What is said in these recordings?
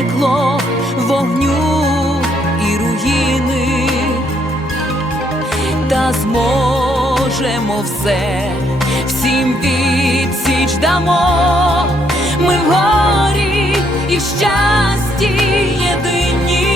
пекло, вогню і руїни, та зможемо все, всім відсіч дамо, ми в горі і в щасті єдині.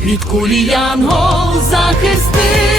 Від кулі янгол захистить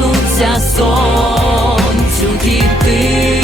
усміхнуться сонцю діти.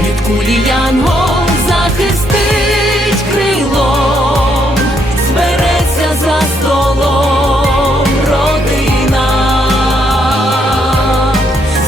Від кулі янгол захистить крилом, збереться за столом родина,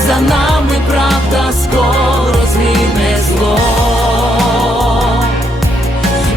за нами правда скоро згине зло,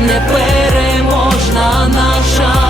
непереможна наша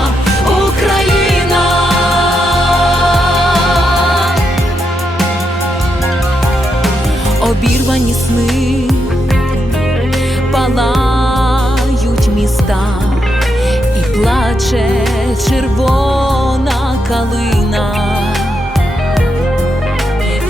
Обірвані сни палають міста і плаче червона калина,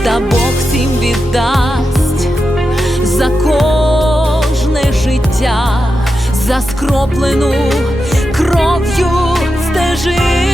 та Бог всім віддасть за кожне життя, за скроплену кров'ю стежину,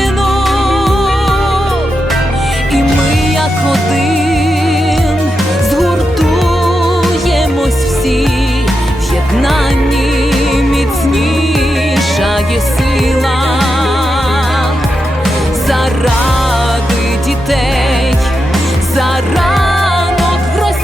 за ранок в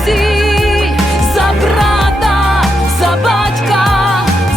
за брата, за батька,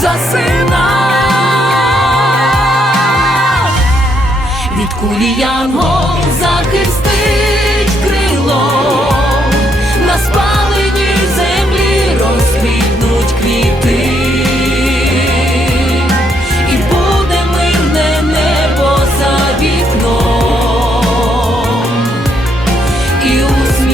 за сина, від кулі янгол захисти.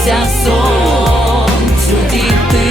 Сонця сонцю діти,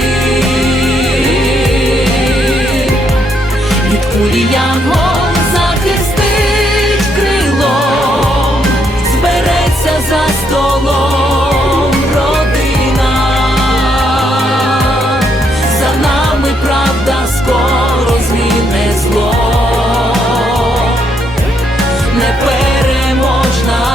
від кулі я